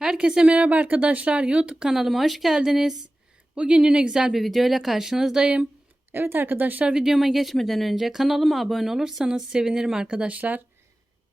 Herkese merhaba arkadaşlar. YouTube kanalıma hoş geldiniz. Bugün yine güzel bir video ile karşınızdayım. Evet arkadaşlar videoma geçmeden önce kanalıma abone olursanız sevinirim arkadaşlar.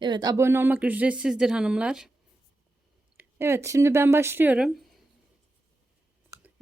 Evet abone olmak ücretsizdir hanımlar. Evet şimdi ben başlıyorum.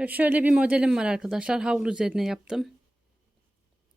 Şöyle bir modelim var arkadaşlar. Havlu üzerine yaptım.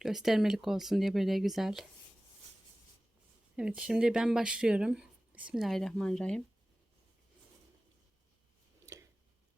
Göstermelik olsun diye böyle güzel. Evet şimdi ben başlıyorum. Bismillahirrahmanirrahim.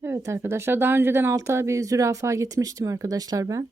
Evet arkadaşlar daha önceden alta bir zürafa gitmiştim arkadaşlar ben.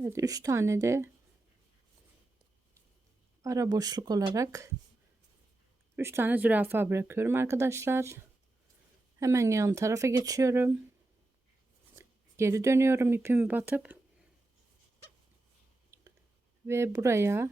Evet 3 tane de ara boşluk olarak 3 tane zürafa bırakıyorum arkadaşlar. Hemen yan tarafa geçiyorum. Geri dönüyorum ipimi batıp ve buraya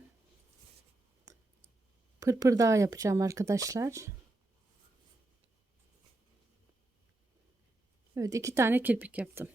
pırpır daha yapacağım arkadaşlar. Evet iki tane kirpik yaptım.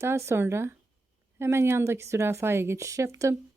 Daha sonra hemen yandaki zürafaya geçiş yaptım.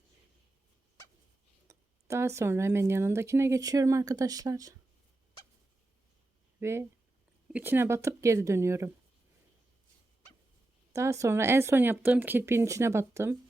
Daha sonra hemen yanındakine geçiyorum arkadaşlar. Ve içine batıp geri dönüyorum. Daha sonra en son yaptığım kirpiğin içine battım.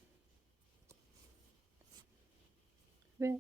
Ve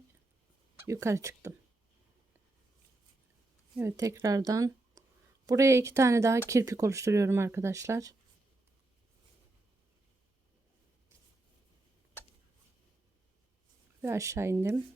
yukarı çıktım. Evet tekrardan Buraya iki tane daha kirpik oluşturuyorum arkadaşlar. Ve aşağı indim.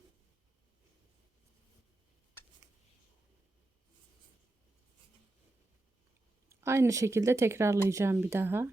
Aynı şekilde tekrarlayacağım bir daha.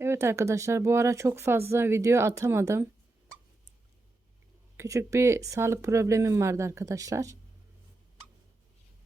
Evet arkadaşlar bu ara çok fazla video atamadım. Küçük bir sağlık problemim vardı arkadaşlar.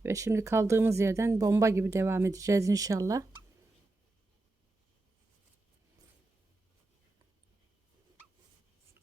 Ve şimdi kaldığımız yerden bomba gibi devam edeceğiz inşallah.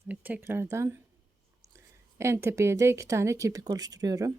Ve tekrardan en tepeye de iki tane kirpik oluşturuyorum.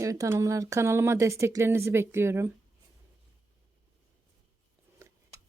Evet hanımlar kanalıma desteklerinizi bekliyorum.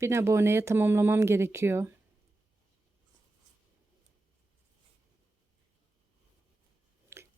Bin aboneye tamamlamam gerekiyor.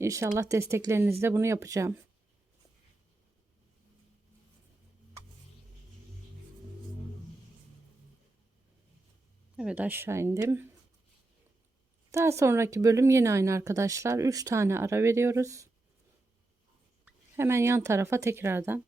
İnşallah desteklerinizle bunu yapacağım. Evet aşağı indim. Daha sonraki bölüm yine aynı arkadaşlar. 3 tane ara veriyoruz. Hemen yan tarafa tekrardan.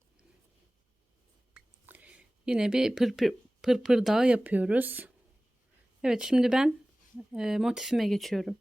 Yine bir pırpır pır, pır daha yapıyoruz. Evet şimdi ben e, motifime geçiyorum.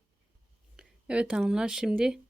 Evet hanımlar şimdi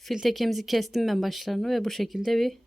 Fil tekemizi kestim ben başlarını ve bu şekilde bir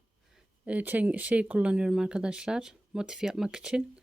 e, şey kullanıyorum arkadaşlar. Motif yapmak için.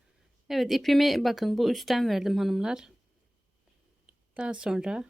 Evet ipimi bakın bu üstten verdim hanımlar. Daha sonra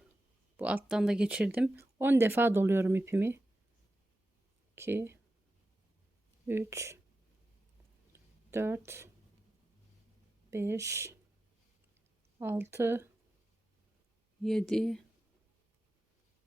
bu alttan da geçirdim. 10 defa doluyorum ipimi. 2 3 4 5 6 7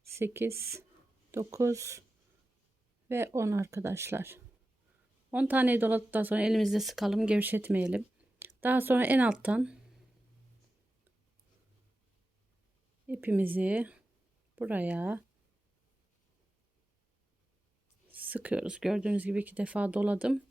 8 9 ve 10 arkadaşlar. 10 taneyi doladıktan sonra elimizde sıkalım gevşetmeyelim. Daha sonra en alttan ipimizi buraya sıkıyoruz. Gördüğünüz gibi iki defa doladım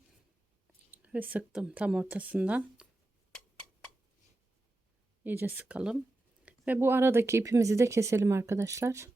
ve sıktım tam ortasından. İyice sıkalım. Ve bu aradaki ipimizi de keselim arkadaşlar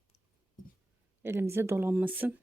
elimize dolanmasın.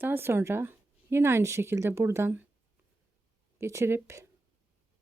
Daha sonra yine aynı şekilde buradan geçirip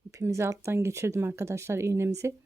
ipimizi alttan geçirdim arkadaşlar iğnemizi.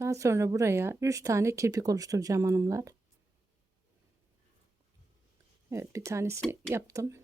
Daha sonra buraya 3 tane kirpik oluşturacağım hanımlar. Evet bir tanesini yaptım.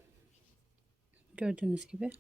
Gördüğünüz gibi.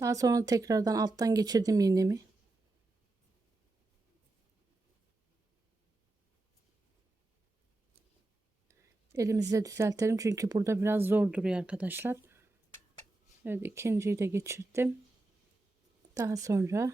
Daha sonra tekrardan alttan geçirdim iğnemi. Elimizle düzeltelim çünkü burada biraz zor duruyor arkadaşlar evet ikinciyi de geçirdim daha sonra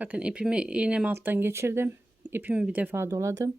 bakın ipimi iğnemi alttan geçirdim ipimi bir defa doladım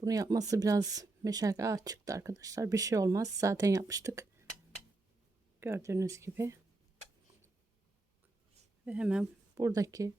bunu yapması biraz meşak ağaç çıktı arkadaşlar. Bir şey olmaz. Zaten yapmıştık. Gördüğünüz gibi. Ve hemen buradaki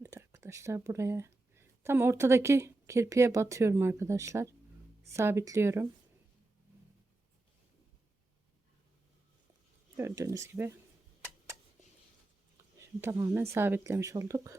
Evet arkadaşlar buraya tam ortadaki kirpiye batıyorum arkadaşlar. Sabitliyorum. Gördüğünüz gibi. Şimdi tamamen sabitlemiş olduk.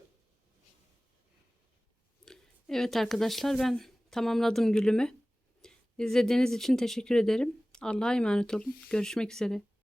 Evet arkadaşlar ben tamamladım gülümü. İzlediğiniz için teşekkür ederim. Allah'a emanet olun. Görüşmek üzere.